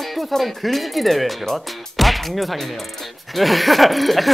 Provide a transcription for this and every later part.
학교사랑 글짓기 대회 그렇지. 다 장려상이네요.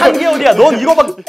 한게 어디야? 넌 이거밖에.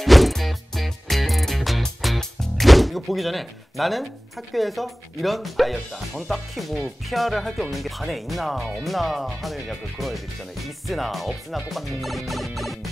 이거 보기 전에 나는 학교에서 이런 아이였다. 전 딱히 뭐 PR을 할 게 없는 게 반에 있나 없나 하는 약간 그런 애들 있잖아요. 있으나 없으나 똑같은. 음...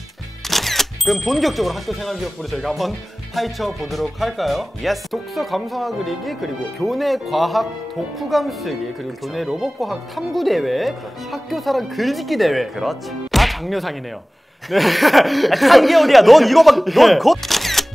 그럼 본격적으로 학교 생활 기록부를 저희가 한번 파헤쳐 보도록 할까요? yes. 독서 감상화 그리기 그리고 교내 과학 독후감 쓰기 그리고 그쵸. 교내 로봇 과학 탐구 대회 그렇지. 학교 사랑 글짓기 대회 그렇지. 다 장려상이네요. 한게 어디야? 넌 이거밖에. 넌 예. 곧.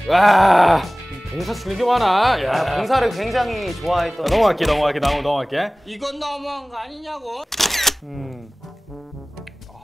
와 봉사 쓰는 게 많아. 야. 아, 봉사를 굉장히 좋아했던. 자, 넘어갈게 넘어갈게 넘어 넘어갈게. 이건 너무한 거 아니냐고? 음.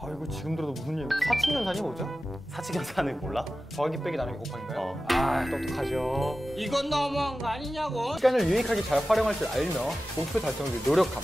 아 이거 지금 들어도 무슨 일? 사칙연산이 뭐죠? 사칙연산을 몰라? 더하기 빼기 나누기 곱하기인가요? 어. 아 똑똑하죠. 이건 너무한 거 아니냐고? 시간을 유익하게 잘 활용할 줄 알며 목표 달성을 위해 노력함.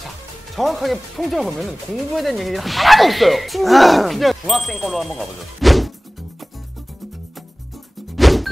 자 정확하게 통점을 보면은 공부에 대한 얘기는 하나도 없어요. 친구들 그냥 중학생 걸로 한번 가보죠.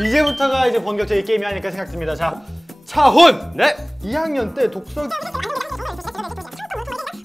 이제부터가 이제 본격적인 게임이 아닐까 생각됩니다. 자 차훈 네. 2학년 때 독서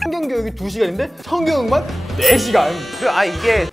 성경 교육이 2시간인데 성경만 4시간. 그, 아 이게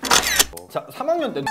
자 3학년 때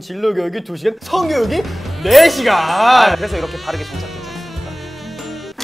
진로 교육이 2시간, 성교육이 아, 4시간. 그래서 이렇게 바르게 않습니까?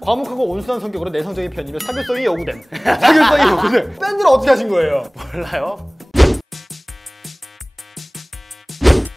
과묵하고 온순한 성격으로 내성적인 편이며 사교성이 요구됨. 사교성이 요구됨. 밴드를 어떻게 하신 거예요? 몰라요?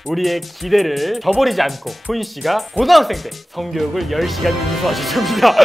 우리의 기대를 저버리지 않고 훈 씨가 고등학생 때 성교육을 10시간 이수하셨습니다.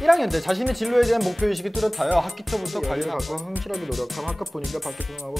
1학년 때 자신의 진로에 대한 목표의식이 뚜렷하여 학기 초부터 관리하고 성실하게 노력함 학급 보니까 밖에 조용하고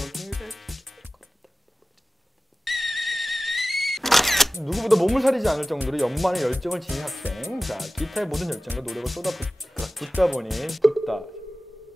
누구보다 몸을 사리지 않을 정도로 연만의 열정을 지닌 학생. 자 기타의 모든 열정과 노력을 쏟아붓다 보니 붓다.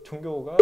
종교가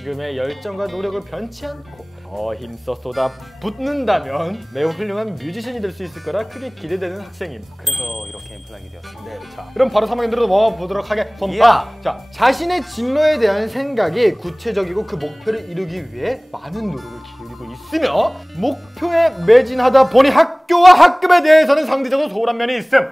지금의 열정과 노력을 변치 않고 더 힘써 쏟아 붓는다면 매우 훌륭한 뮤지션이 될 수 있을 거라 크게 기대되는 학생임. 그래서 이렇게 N.Flying이 되었습니다. 네, 자, 그럼 바로 3학년으로 넘어보도록 하겠습니다. 이야. 자, 자신의 진로에 대한 생각이 구체적이고 그 목표를 이루기 위해 많은 노력을 기울이고 있으며 목표에 매진하다 보니 학교와 학급에 대해서는 상대적으로 소홀한 면이 있음. 아,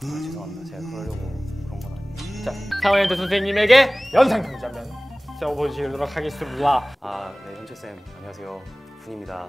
죄송합니다. 제가 그러려고 그런 건 아니에요. 자, 3학년 때 선생님에게 영상 편지 한번 써보시도록 하겠습니다. 아, 네, 현철 쌤 안녕하세요. 훈입니다.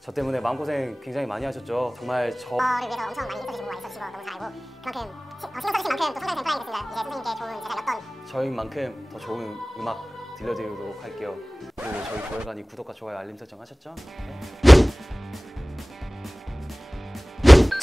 저 때문에 마음고생 굉장히 많이 하셨죠. 정말 저 저를 위해서 엄청 많이 힘써주시고 많이 써주시고 너무 잘 알고 그만큼 시- 어, 신경 써주신 만큼 또 성장된 N.Flying이 됐습니다. 이제 선생님께 좋은 제자였던 저인 만큼 더 좋은 음악 들려드리도록 할게요. 그리고 저희 조회관이 구독과 좋아요 알림 설정 하셨죠? 네.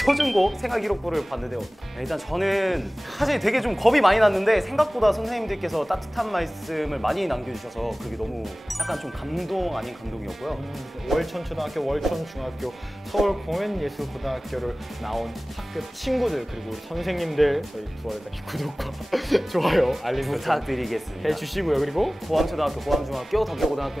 초중고 생활기록부를 봤는데요. 네, 일단 저는 사실 되게 좀 겁이 많이 났는데 생각보다 선생님들께서 따뜻한 말씀을 많이 남겨주셔서 그게 너무 약간 좀 감동 아닌 감동이었고요. 음, 월천초등학교, 월천중학교, 서울공연예술고등학교를 나온 학급 친구들 그리고 선생님들 저희 두월까지 구독과 좋아요, 알림 부탁드리겠습니다. 해주시고요. 그리고 고암초등학교, 고암중학교, 덕여고등학교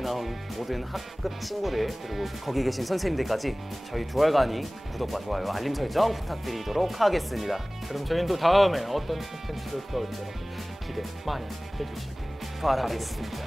나온 모든 학급 친구들 그리고 거기 계신 선생님들까지 저희 두알간이 구독과 좋아요, 알림 설정 부탁드리도록 하겠습니다. 그럼 저희는 또 다음에 어떤 콘텐츠로 돌아올지 여러분 기대 많이 해주시고 바라겠습니다.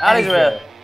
알려줘요.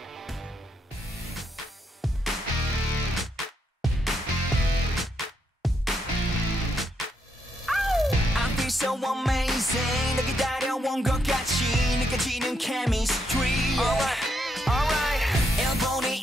So amazing 너 기다려온 것 같이 느껴지는 chemistry Alright, alright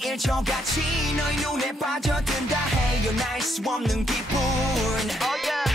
일본의 일초같이 너의 눈에 빠져든다. 해요 날 수 없는 기분. Oh